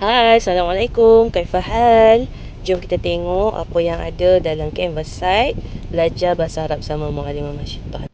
Hai, Assalamualaikum. Kaifahal? Jom kita tengok apa yang ada dalam Canvas site Belajar Bahasa Arab sama Muallimah Masyidah.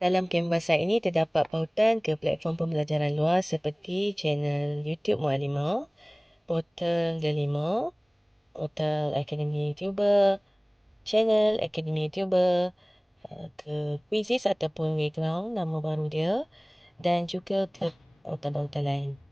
Dalam Canvas site ini terdapat pautan ke platform pembelajaran luar seperti channel YouTube Muallimah, portal Delima, portal Akademi YouTuber, channel Akademi YouTuber, uh, ke Quizzes ataupun Playground nama baru dia dan juga ke pautan-pautan lain.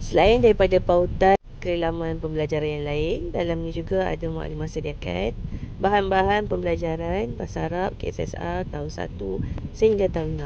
Selain daripada pautan ke laman pembelajaran yang lain, dalam ni juga ada maklumat sediakan bahan-bahan pembelajaran Bahasa Arab KSSR tahun 1 sehingga tahun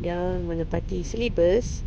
6 yang menepati silibus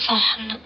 صحن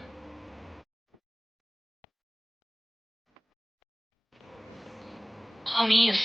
قميص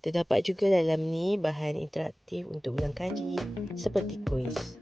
Terdapat juga dalam ni bahan interaktif untuk ulang kaji seperti kuis.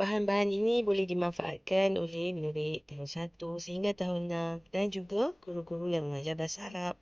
Bahan-bahan ini boleh dimanfaatkan oleh murid tahun 1 sehingga tahun 6 dan juga guru-guru yang mengajar bahasa Arab.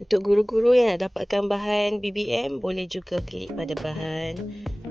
Untuk guru-guru yang nak dapatkan bahan BBM, boleh juga klik pada bahan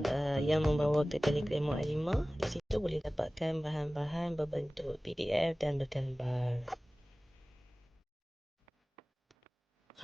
uh, yang membawa ke Telegram Mu'alimah. Di situ boleh dapatkan bahan-bahan berbentuk PDF dan bergambar.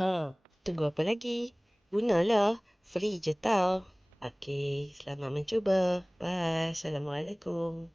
Ha, tunggu apa lagi? Gunalah. Free je tau. Okey, selamat mencuba. Bye. Assalamualaikum.